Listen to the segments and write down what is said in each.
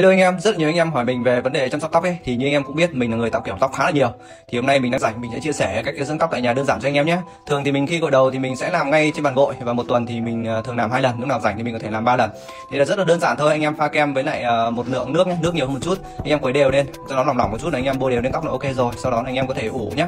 Hello anh em, rất nhiều anh em hỏi mình về vấn đề chăm sóc tóc ấy thì như anh em cũng biết mình là người tạo kiểu tóc khá là nhiều. Thì hôm nay mình đang rảnh mình sẽ chia sẻ cách dưỡng tóc tại nhà đơn giản cho anh em nhé. Thường thì mình khi gội đầu thì mình sẽ làm ngay trên bàn gội và một tuần thì mình ờ, thường làm hai lần, lúc nào rảnh thì mình có thể làm ba lần. Thì là rất là đơn giản thôi, anh em pha kem với lại ờ, một lượng nước nhé, nước nhiều hơn một chút. Anh em quấy đều lên, cho nó lỏng lỏng một chút là anh em bôi đều lên tóc là ok rồi. Sau đó anh em có thể ủ nhé.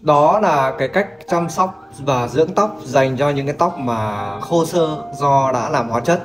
Đó là cái cách chăm sóc và dưỡng tóc dành cho những cái tóc mà khô sơ do đã làm hóa chất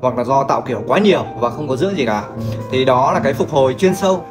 hoặc là do tạo kiểu quá nhiều và không có dưỡng gì cả. Thì đó là cái phục hồi chuyên sâu.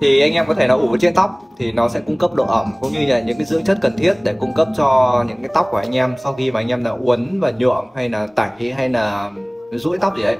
Thì anh em có thể là ủ trên tóc thì nó sẽ cung cấp độ ẩm cũng như là những cái dưỡng chất cần thiết để cung cấp cho những cái tóc của anh em sau khi mà anh em là uốn và nhuộm hay là tẩy hay là duỗi tóc gì đấy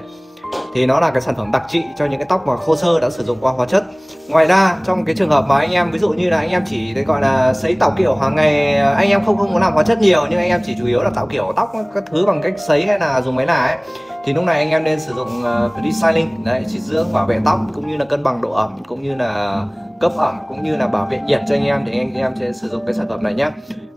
thì nó là cái sản phẩm đặc trị cho những cái tóc mà khô sơ đã sử dụng qua hóa chất. Ngoài ra trong cái trường hợp mà anh em ví dụ như là anh em chỉ gọi là sấy tạo kiểu hàng ngày anh em không không muốn làm hóa chất nhiều nhưng anh em chỉ chủ yếu là tạo kiểu tóc các thứ bằng cách sấy hay là dùng máy là ấy thì lúc này anh em nên sử dụng uh, restyling đấy chỉ dưỡng bảo vệ tóc cũng như là cân bằng độ ẩm cũng như là cấp ẩm cũng như là bảo vệ nhiệt cho anh em thì anh em sẽ sử dụng cái sản phẩm này nhé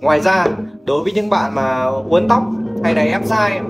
ngoài ra đối với những bạn mà uốn tóc hay là ép sai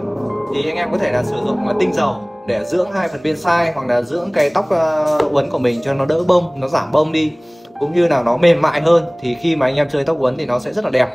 thì anh em có thể là sử dụng ờ, tinh dầu để dưỡng hai phần bên sai hoặc là dưỡng cái tóc uh, uốn của mình cho nó đỡ bông nó giảm bông đi. Cũng như là nó mềm mại hơn thì khi mà anh em chơi tóc uốn thì nó sẽ rất là đẹp.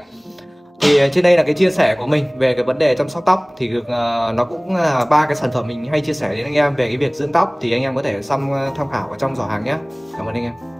Thì trên đây là cái chia sẻ của mình về cái vấn đề chăm sóc tóc. Thì uh, nó cũng là ba cái sản phẩm mình hay chia sẻ đến anh em về cái việc dưỡng tóc. Thì anh em có thể xăm ờ, tham khảo ở trong giỏ hàng nhé. Cảm ơn anh em.